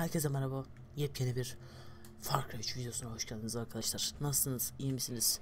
Herkese merhaba. Yepyeni bir Far Cry 3 videosuna hoş geldiniz arkadaşlar. Nasılsınız? İyi misiniz?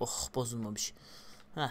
Oh bozulmamış. Heh.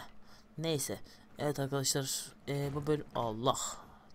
Neyse. Evet arkadaşlar. eee, bu bölüm... Allah.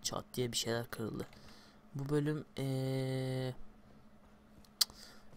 Çat diye bir şeyler kırıldı. Bu bölüm... eee,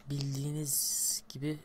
bildiğiniz gibi...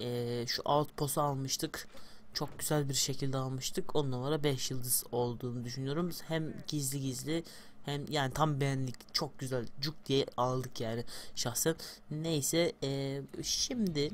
eee, şu outpost'u almıştık. Çok güzel bir şekilde almıştık. 10 numara 5 yıldız olduğunu düşünüyorum. Hem gizli gizli hem yani tam beğendik. Çok güzel. Cuk diye aldık yani şahsen. Neyse eee, şimdi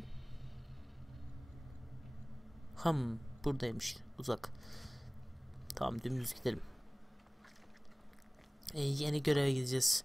Ham buradaymış uzak. Tamam dümdüz gidelim. Ee, yeni göreve gideceğiz.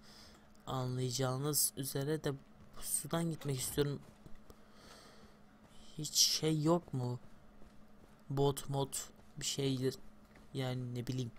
Anlayacağınız üzere de sudan gitmek istiyorum. Hiç şey yok mu? Bot mod bir şeydir. Yani ne bileyim.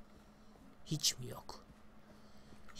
Hiç mi yok?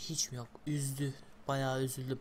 Hiç mi yok? Üzdü. Bayağı üzüldüm.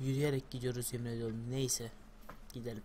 Yürüyerek gidiyoruz yemin ediyorum. Neyse. Gidelim.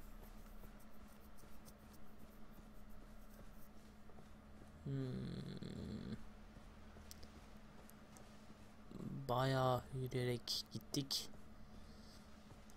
Hmm. Bayağı yürüyerek gittik.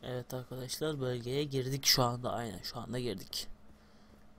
Evet arkadaşlar bölgeye girdik şu anda aynen şu anda girdik.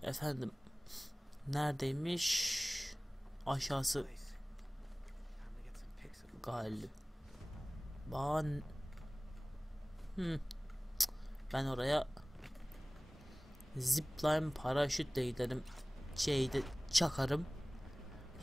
Efendim neredeymiş? Aşağısı galiba. Hmm. Ben oraya zipline paraşütle giderim. Şeyde çakarım.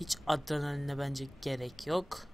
Hiç adrenaline bence gerek yok.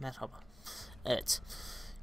Merhaba. Evet.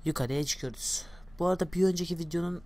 Yukarıya çıkıyoruz. Bu arada bir önceki videonun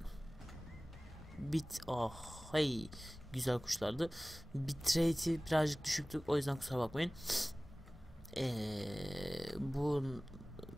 bit oh hey güzel kuşlardı. Bitrate'i birazcık düşüktü. O yüzden kusura bakmayın. Ee, bu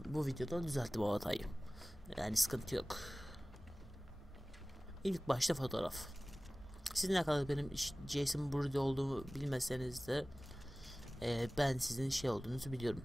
bu videoda düzelttim o hatayı. Yani sıkıntı yok. İlk başta fotoğraf. Siz ne kadar benim Jason Brody olduğumu bilmeseniz de e, ben sizin şey olduğunuzu biliyorum.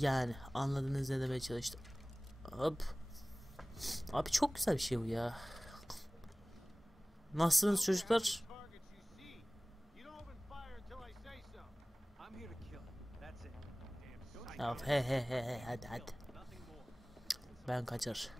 Yani anladınız ne demeye çalıştım. Hop. Abi çok güzel bir şey bu ya. Nasılsınız çocuklar? Ya he he he he hadi hadi. Ben kaçar.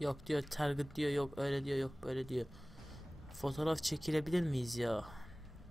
Yok diyor target diyor yok öyle diyor yok böyle diyor. Fotoğraf çekilebilir miyiz ya?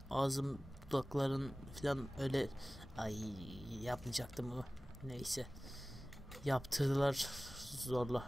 Ağzım dudakların falan öyle ay yapmayacaktım ama neyse. Yaptırdılar zorla.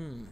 Hmm.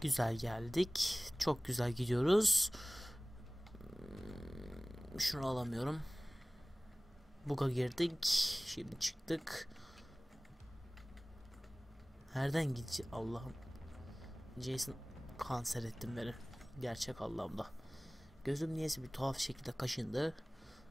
Güzel geldik. Çok güzel gidiyoruz. Hmm, Şunu alamıyorum. Buga girdik. Şimdi çıktık. Nereden gideceğiz? Allah'ım. Jason kanser ettin beni. Gerçek Allah'ımda. Gözüm niyeyse bir tuhaf şekilde kaşındı.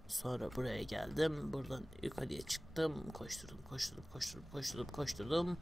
Sonra buraya geldim. Buradan yukarıya çıktım. Koşturdum, koşturdum, koşturdum, koşturdum, koşturdum.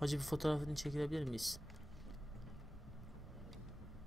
Hacı bir fotoğrafını çekilebilir miyiz?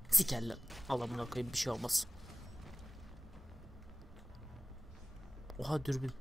Sikerler. Allah'ımına koyayım bir şey olmaz. Oha dürbün.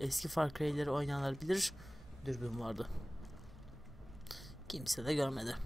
Eski Far Cry'leri oynayanlar bilir. Dürbün vardı. Kimse de görmedi.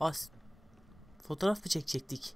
As fotoğraf mı çekecektik?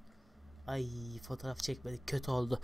Ay fotoğraf çekmedik kötü oldu.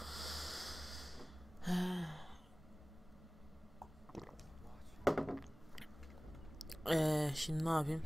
Eee şimdi ne yapayım?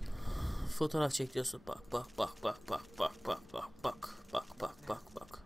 Fotoğraf çekiyorsun. Bak bak bak bak bak bak bak bak bak bak bak bak bak.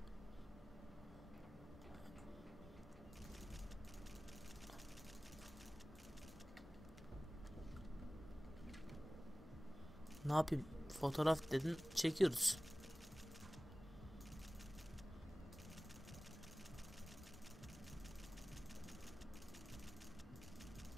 Ne yapayım? Fotoğraf dedin çekiyoruz.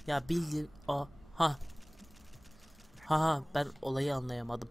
Ya bildiğin a ha ha ha ben olayı anlayamadım.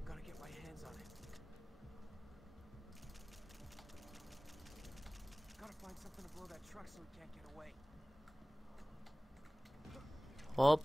Hop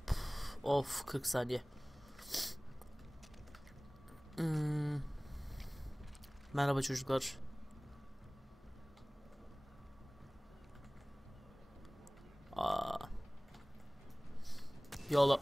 of 40 saniye. Hmm. Merhaba çocuklar. Aa. Yola.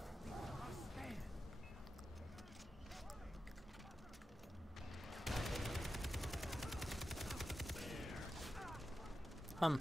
Ham.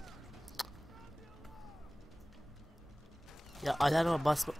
Ya alarma basma.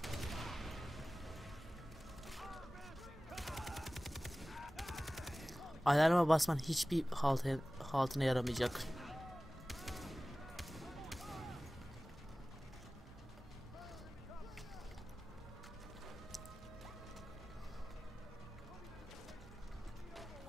Alarma basman hiçbir haltı, haltına yaramayacak.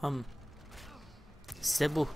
Ham. Size bu.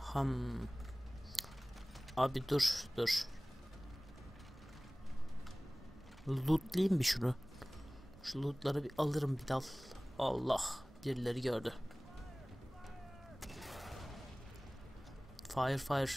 Ham. Abi dur dur. Lootlayayım bir şunu. Şu lootları bir alırım bir dal. Allah birileri gördü. Fire fire.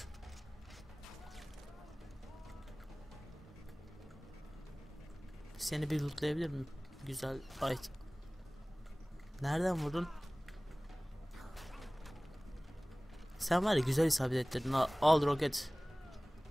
Seni bir lootlayabilir miyim? Güzel ait. Nereden vurdun? Sen var ya güzel isabet ettirdin. Al, al roket.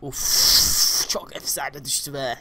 Uf, çok efsane düştü be.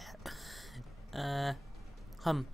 Ee, ham.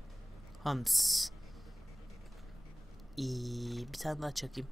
Hams. İyi, bir tane daha çakayım.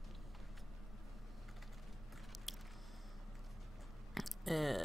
Ee,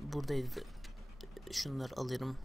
buradaydı. Şunları alırım.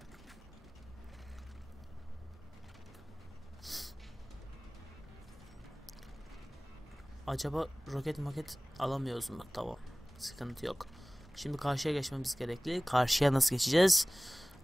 Acaba roket maket alamıyoruz mu? Tamam. Sıkıntı yok. Şimdi karşıya geçmemiz gerekli. Karşıya nasıl geçeceğiz?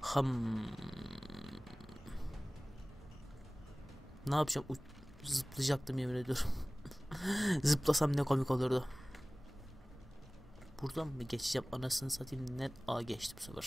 Hım. Ne yapacağım? U zıplayacaktım yemin ediyorum. Zıplasam ne komik olurdu. Buradan mı geçeceğim? Anasını satayım. Net A geçti bu.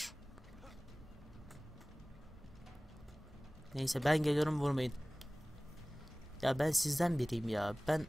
Neyse ben geliyorum vurmayın. Ya ben sizden biriyim ya. Ben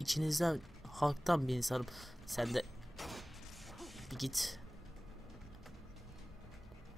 içinizden halktan bir insanım. Sen de git.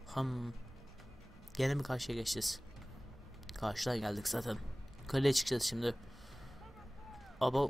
Ham. Gene mi karşıya geçeceğiz? Karşıdan geldik zaten. Kaleye çıkacağız şimdi. Aba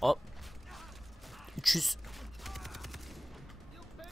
Hop. 300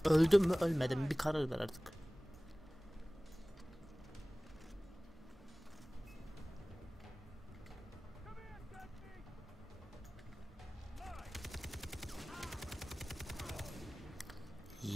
Öldüm mü ölmedim bir karar ver artık.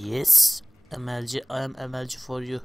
Yes. MLG I am MLG for you.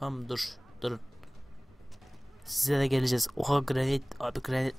Ham dur. Durun. Size de geleceğiz. Oha granit abi granit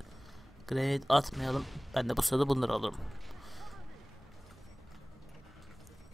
granit atmayalım. Ben de bu sırada bunları alırım.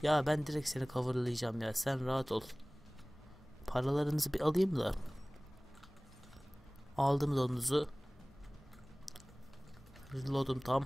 Ya ben direkt seni coverlayacağım ya. Sen rahat ol. Paralarınızı bir alayım da. Aldım donuzu. Reload'um tam.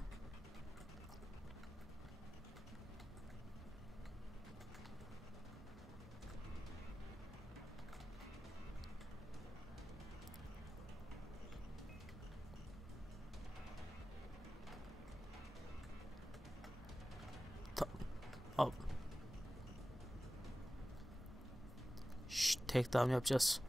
Down yapacağız.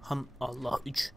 Ham Allah 3.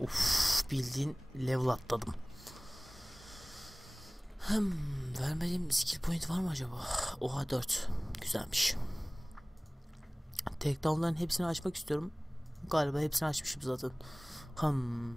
Uf bildiğin level atladım. Hmm, vermediğim skill point var mı acaba? Oha 4. Güzelmiş. Takedown'ların hepsini açmak istiyorum. Galiba hepsini açmışım zaten. Hmm.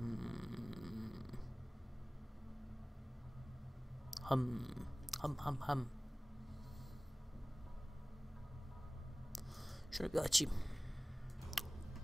Ham ham ham ham. Şunu bir açayım.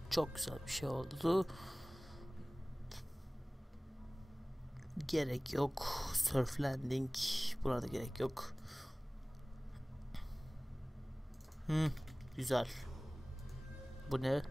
Çok güzel bir şey oldu. Gerek yok. Surf landing. Burada gerek yok. Hmm, güzel. Bu ne?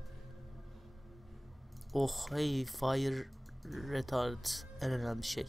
Oh hey fire retard en önemli şey.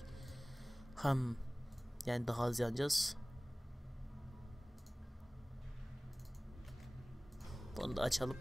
Hem yani daha az yanacağız. Bunu da açalım.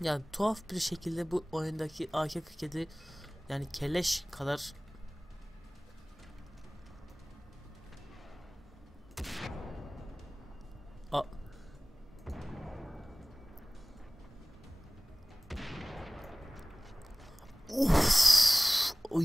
Yani tuhaf bir şekilde bu oyundaki AK-47 yani keleş kadar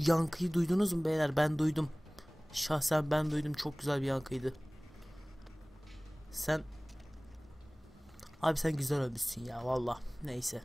yankıyı duydunuz mu beyler? Ben duydum. Şahsen ben duydum. Çok güzel bir yankıydı. Sen Abi sen güzel ölmüşsün ya valla. Neyse.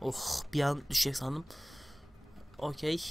Oh bir an düşecek sandım. Okey.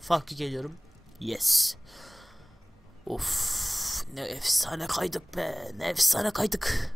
Farklı geliyorum. Yes. Of ne efsane kaydık be. Ne efsane kaydık.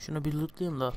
Şunu bir lootlayayım da.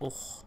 Oh.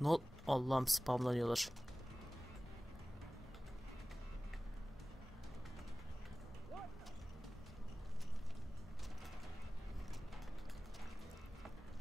Ne ol- Allah'ım spamlanıyorlar.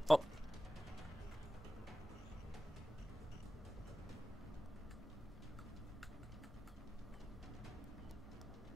Hop.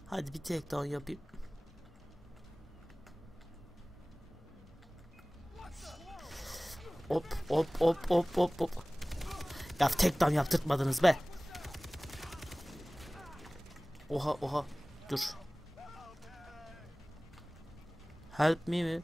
Hadi bir tek daha yapayım. Hop hop hop hop hop. Ya tek dam yaptırtmadınız be. Oha oha. Dur. Help me mi?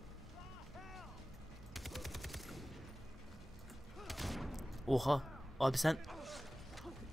Oha. Abi sen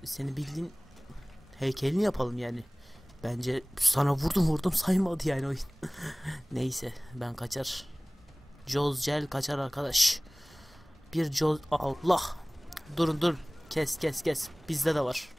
seni bildiğin heykelini yapalım yani. Bence sana vurdum vurdum saymadı yani oyun. Neyse ben kaçar. Joz Gel kaçar arkadaş. Bir Joz Allah. Durun dur. Kes kes kes. Bizde de var.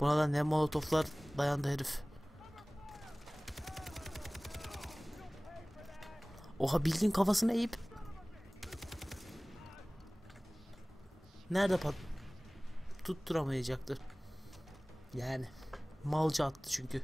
Buna da ne molotoflar dayandı herif. Oha bildiğin kafasını eğip. Nerede pat tutturamayacaktı. Yani malca attı çünkü.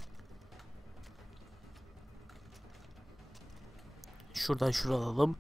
Şuradan şuraya alalım.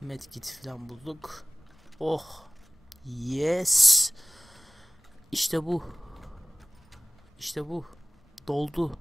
Medkit falan bulduk. Oh. Yes. İşte bu. İşte bu. Doldu.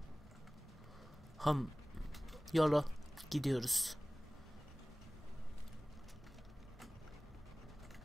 Ham. Yola gidiyoruz.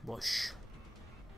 Boş.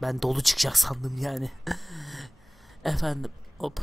Ben dolu çıkacak sandım yani. Efendim. Hop.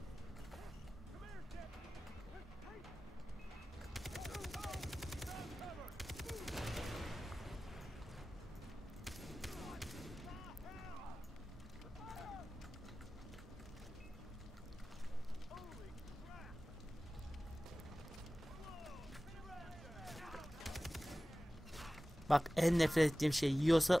Bak en nefret ettiğim şey yiyorsa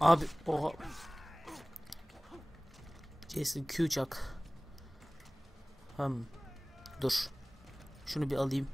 Abi oha. Jason Q çak. Hmm Dur. Şunu bir alayım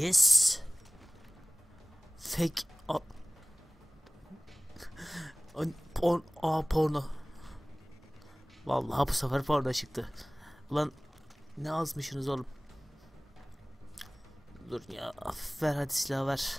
Yes. Fake. A Porn. Aa porno. Vallahi bu sefer porno çıktı. Ulan ne azmışsınız oğlum. Dur ya. Ver hadi silah ver.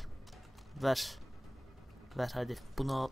Ver. Ver hadi. Bunu al.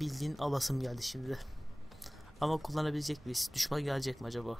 Bildiğin alasım geldi şimdi. Ama kullanabilecek miyiz? Düşman gelecek mi acaba?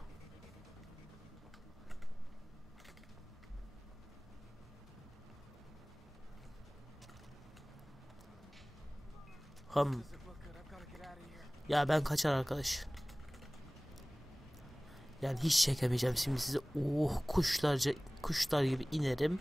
Ham. Ya ben kaçar arkadaş. Yani hiç çekemeyeceğim şimdi size. Oh kuşlarca kuşlar gibi inerim.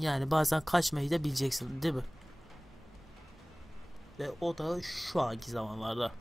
Yani bazen kaçmayı da bileceksin değil mi? Ve o da şu anki zamanlarda.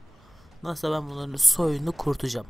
Nasıl ben bunların soyunu kurtacağım.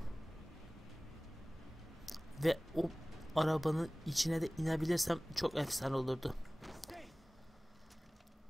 Ve o arabanın içine de inebilirsem çok efsane olurdu.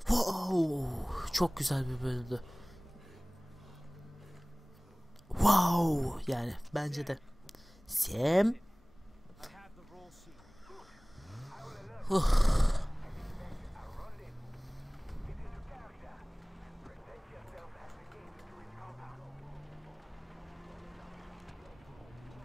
Wow, çok güzel bir bölümdü. Wow, yani bence de. Sam. Huh.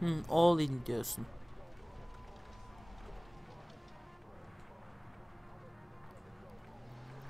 Hmm, all in diyorsun.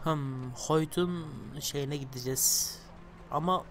Hmm, Hoyt'un şeyine gideceğiz. Ama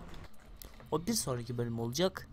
o bir sonraki bölüm olacak.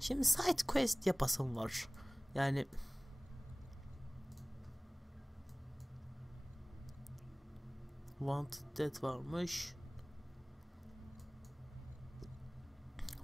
Şimdi side quest yapasım var. Yani Wanted Dead varmış.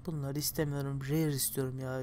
Bunları istemiyorum. Rare istiyorum ya.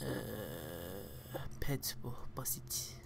Ee, pet bu. Basit.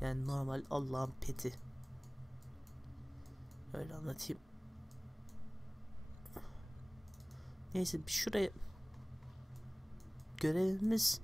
Yani normal Allah'ın peti. Öyle anlatayım. Neyse bir şuraya görevimiz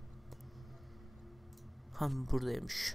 ham buradaymış.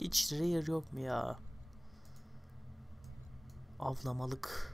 Hiç rare yok mu ya? Avlamalık.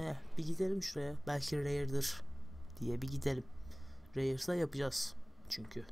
Eh, bir gidelim şuraya. Belki rare'dır diye bir gidelim. Rare'sa yapacağız. Çünkü.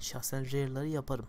Şahsen rare'ları yaparım.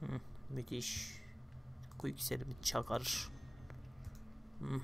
Hı, müthiş. Quicksilver'i çakar. Hı.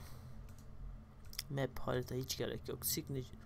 Map harita hiç gerek yok. Signature,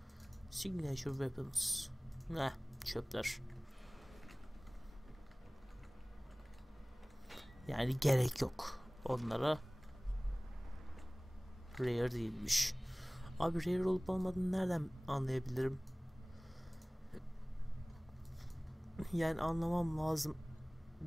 signature weapons. Ne çöpler. Yani gerek yok onlara. Rare değilmiş. Abi rare olup olmadığını nereden anlayabilirim? Yani anlamam lazım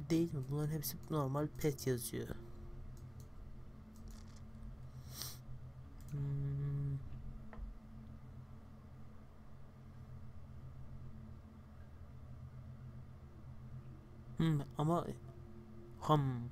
değil mi? Bunların hepsi normal pet yazıyor. Hmm. Hmm, ama ham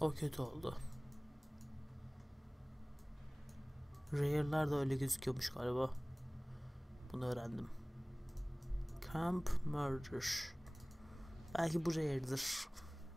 o kötü oldu. Rare'lar da öyle gözüküyormuş galiba. Bunu öğrendim. Camp Murder. Belki bu rare'dir.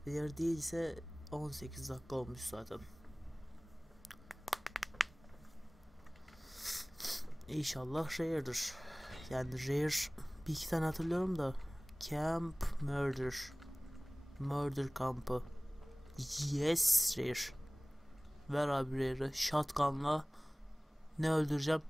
Rare değilse 18 dakika olmuş zaten. İnşallah rare'dir. Yani rare bir iki tane hatırlıyorum da. Camp Murder. Murder kampı. Yes rare Ver abi rare'ı Shotgun'la. Ne öldüreceğim?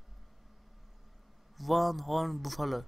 One Horn Buffalo.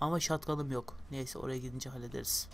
Ama shotgun'ım yok. Neyse oraya gidince hallederiz.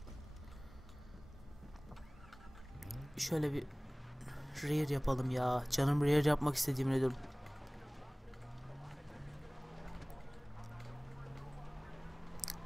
Şöyle bir Rare yapalım ya. Canım rare yapmak istediğim nedir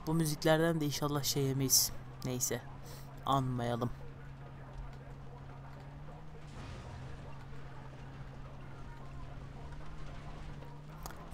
Bu müziklerden de inşallah şey yemeyiz. Neyse. Anmayalım.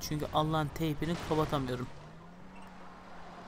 Çünkü Allah'ın teypini kapatamıyorum.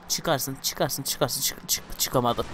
Çıkarsın, çıkarsın, çıkarsın, çık, çık, çıkamadı.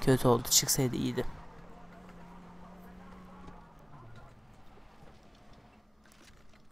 Kötü oldu. Çıksaydı iyiydi.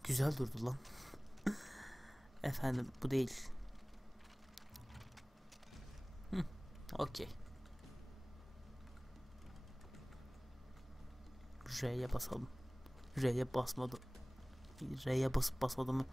Güzel durdu lan. Efendim bu değil. Okey. R'ye basalım. R'ye basmadım. R'ye basıp basmadım.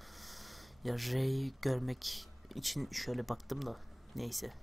Ya R'yi görmek için şöyle baktım da. Neyse.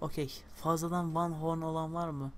Okey. Fazladan one horn olan var mı?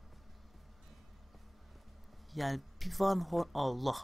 Yani bir one horn... Allah.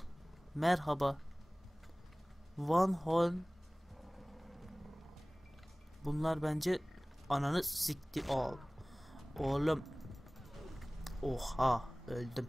Merhaba. One horn... Bunlar bence ananı sikti. Aa, Oğlum. Oha öldüm.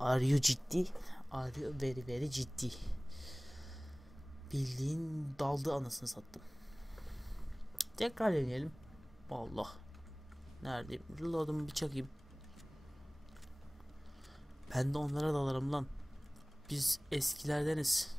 Are you ciddi? Are you very very ciddi? Bildiğin daldı anasını sattım. Tekrar deneyelim. Allah. Neredeyim? Reload'umu bir çakayım. Ben de onlara dalarım lan. Biz eskilerdeniz.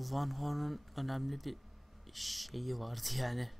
Bu Van Horn'un önemli bir şeyi vardı yani.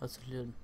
Hatırlıyorum.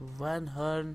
Van Horn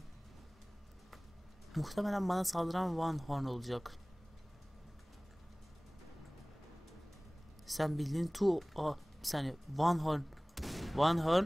Muhtemelen bana saldıran Van Horn olacak. Sen bildiğin tu Aa, bir saniye Van Horn Van Horn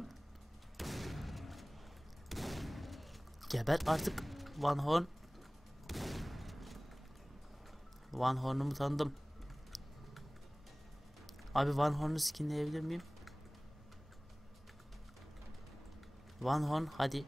Geber artık Van Horn Van Horn'umu tanıdım. Abi Van Horn'u skinleyebilir miyim? Van Horn hadi.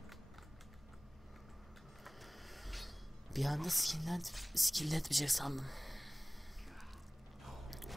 Bir anda skilllet, skilletmeyecek sandım.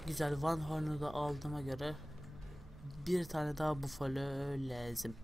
Güzel Van Horn'u da aldığıma göre bir tane daha Buffalo lazım.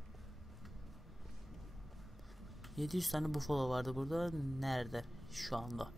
700 tane Buffalo vardı burada. Nerede şu anda?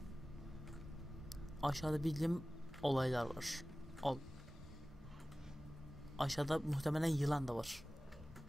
Aşağıda bildiğim olaylar var. Al. Aşağıda muhtemelen yılan da var.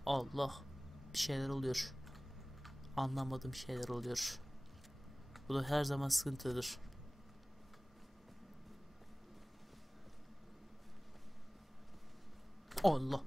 Allah. Bir şeyler oluyor. Anlamadığım şeyler oluyor. Bu da her zaman sıkıntıdır. Allah.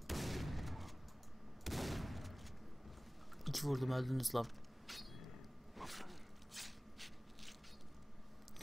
İki vurdum öldünüz lan.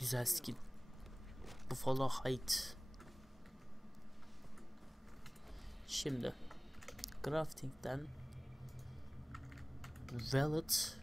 Güzel skin. Buffalo height. Şimdi crafting'den Velvet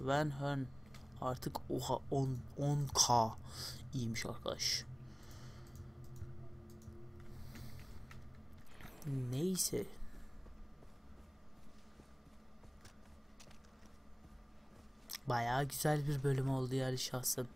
Van Horn artık oha 10 10k iyiymiş arkadaş. Neyse. Bayağı güzel bir bölüm oldu yani şahsen.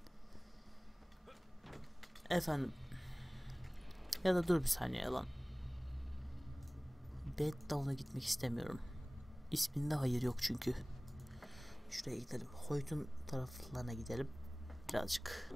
Efendim. Ya da dur bir saniye lan. Beddown'a gitmek istemiyorum. İsminde hayır yok çünkü. Şuraya gidelim. Hoyt'un taraflarına gidelim. Birazcık.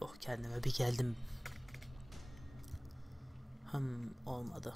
Oh kendime bir geldim. Hmm olmadı.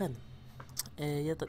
Efendim. Ee, ya da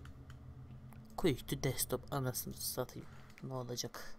Quick to desktop anasını satayım. Ne olacak?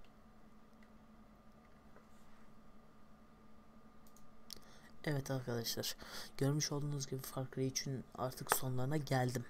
Evet arkadaşlar. Görmüş olduğunuz gibi Far Cry 3'ün artık sonlarına geldim.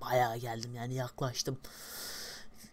Bayağı geldim yani yaklaştım.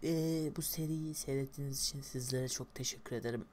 Ee, bu seriyi seyrettiğiniz için sizlere çok teşekkür ederim.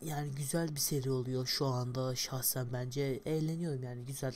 Yani güzel bir seri oluyor şu anda şahsen bence eğleniyorum yani güzel.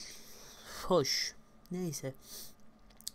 Hoş. Neyse.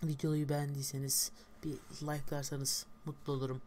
Videoyu beğendiyseniz bir likelarsanız mutlu olurum.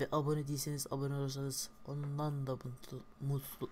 Ve abone değilseniz abone olursanız ondan da mutlu, mutlu,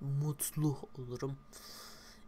mutlu olurum.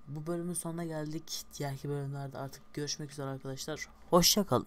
Bu bölümün sonuna geldik. Diğerki bölümlerde artık görüşmek üzere arkadaşlar. Hoşçakalın.